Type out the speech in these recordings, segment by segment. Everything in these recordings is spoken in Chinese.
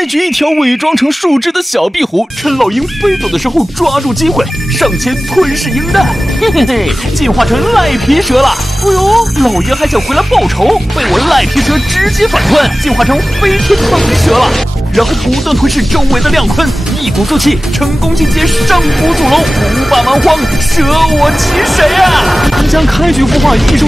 开局一条伪装成树枝的小壁虎，趁老鹰飞走的时候抓住机会上前吞噬鹰蛋。嘿嘿嘿，进化成赖皮蛇了。哎呦，老鹰还想回来报仇，被我赖皮蛇直接反吞，进化成飞天螳蛇了。然后不断吞噬周围的亮坤，一鼓作气成功进阶上古祖龙，五霸蛮荒，舍我其谁啊！即将开局孵化异兽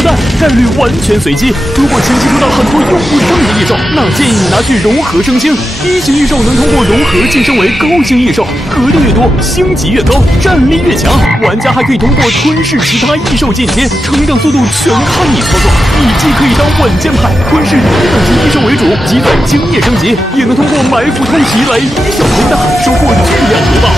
蛋，概率完全随机。如果前期收到很多用不上的兽，那建议你拿去融合升星。一型异兽能通过融合晋升为高星异兽，合的越多，星级越高，战力越强。玩家还可以通过吞噬其他异兽进阶，成长速度全看你操作。你既可以当稳健派，吞噬低等级异兽为主，积攒经验升级，也能通过。埋伏偷袭来以小博大，收获巨量回报。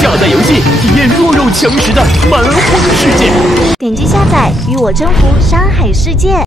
下载游戏，体验弱肉强食的蛮荒世界。点击下载，与我征服山海世界。